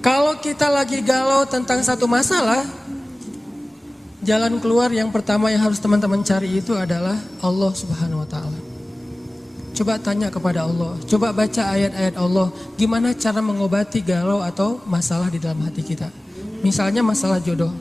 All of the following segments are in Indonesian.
Kalau kita lagi galau tentang satu masalah, jalan keluar yang pertama yang harus teman-teman cari itu adalah Allah Subhanahu wa taala. Coba tanya kepada Allah, coba baca ayat-ayat Allah, gimana cara mengobati galau atau masalah di dalam hati kita. Misalnya masalah jodoh.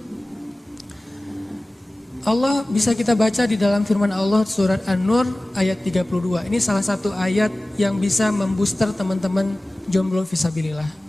Allah bisa kita baca di dalam firman Allah surat An-Nur ayat 32. Ini salah satu ayat yang bisa membooster teman-teman jomblo visabilillah.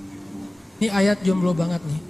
Ini ayat jomblo banget nih.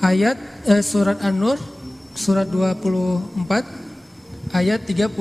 Ayat eh, surat An-Nur surat 24 ayat 32.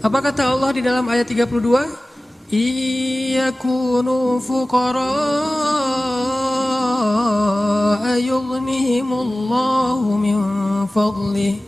Apa kata Allah di dalam ayat 32? Iyakunu fuqara yughnihimullahu min fadlih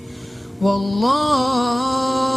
wallah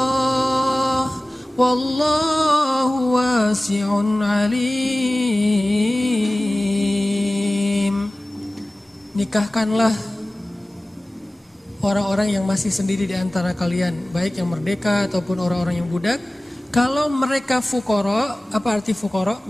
wallahu wasi'un alim. Nikahkanlah orang-orang yang masih sendiri di antara kalian baik yang merdeka ataupun orang-orang yang budak. Kalau mereka fukoro apa arti fukoro?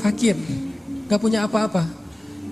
Fakir. Gak punya apa-apa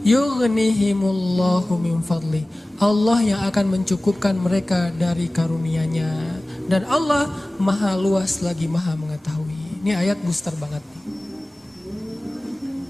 Yughnihimullahu min fadli. Allah yang akan mencukupkan mereka dari karunia-Nya. Dan Allah maha luas lagi maha mengetahui. Ini ayat booster banget.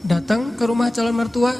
Datang ke rumah calon mertua,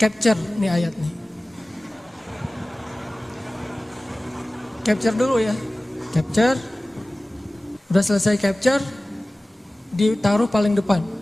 capture nih ayat nih. Capture dulu ya. Capture. Udah selesai capture, ditaruh paling depan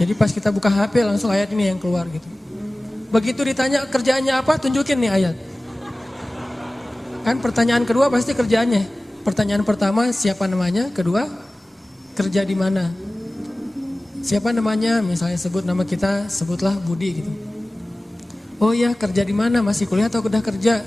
jadi pas kita buka HP langsung ayat ini yang keluar gitu. Begitu ditanya kerjaannya apa, tunjukin nih ayat. Kan pertanyaan kedua pasti kerjaannya. Pertanyaan pertama siapa namanya, kedua kerja di mana. Siapa namanya, misalnya sebut nama kita, sebutlah Budi gitu. Oh iya kerja di mana, masih kuliah atau udah kerja?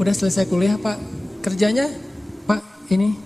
Udah selesai kuliah pak, kerjanya pak ini.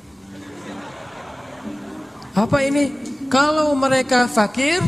Apa ini? Kalau mereka fakir,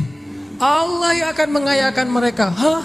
Allah yang akan mengayakan mereka. Hah?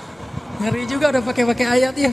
Ngeri juga udah pakai-pakai ayat ya.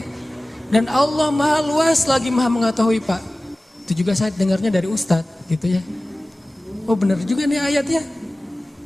Dan Allah maha luas lagi maha mengetahui pak. Itu juga saya dengarnya dari Ustadz gitu ya. Oh benar juga nih ayatnya.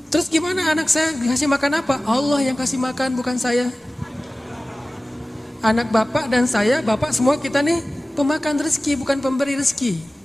Terus gimana anak saya dikasih makan apa? Allah yang kasih makan bukan saya. Anak bapak dan saya, bapak semua kita nih pemakan rezeki bukan pemberi rezeki.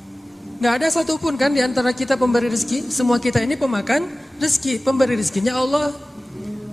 Nggak ada satupun kan di antara kita pemberi rezeki. Semua kita ini pemakan rezeki. Pemberi rezekinya Allah.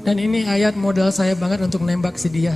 Dan ini ayat modal saya banget untuk nembak si dia.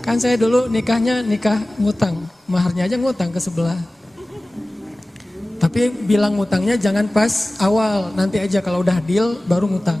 Kan saya dulu nikahnya nikah ngutang. Maharnya aja ngutang ke sebelah. Tapi bilang ngutangnya jangan pas awal. Nanti aja kalau udah deal baru ngutang.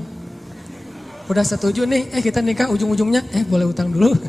Udah setuju nih, eh kita nikah ujung-ujungnya, eh boleh utang dulu.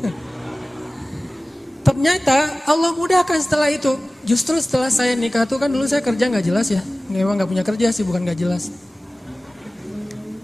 Ternyata Allah mudahkan setelah itu. Justru setelah saya nikah tuh kan dulu saya kerja nggak jelas ya. Memang nggak punya kerja sih, bukan nggak jelas.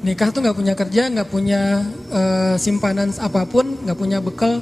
Nikah tuh nggak punya kerja, nggak punya uh, simpanan apa pun, nggak punya bekal.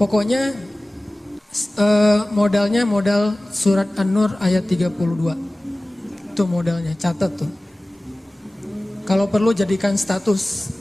Pokoknya uh, modalnya modal surat An-Nur ayat 32. Itu modalnya, catat tuh. Kalau perlu jadikan status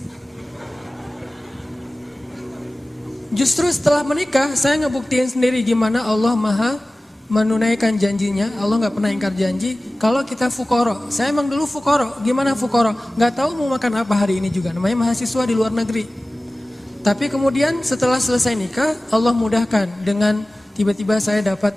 Justru setelah menikah saya ngebuktiin sendiri gimana Allah maha menunaikan janjinya. Allah nggak pernah ingkar janji. Kalau kita fukoro, saya emang dulu fukoro. Gimana fukoro? Nggak tahu mau makan apa hari ini juga. Namanya mahasiswa di luar negeri. Tapi kemudian setelah selesai nikah, Allah mudahkan dengan tiba-tiba saya dapat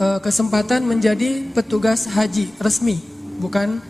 uh, kesempatan menjadi petugas haji resmi, bukan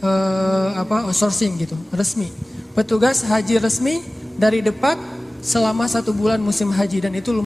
uh, apa outsourcing gitu, resmi. Petugas haji resmi dari depan selama satu bulan musim haji dan itu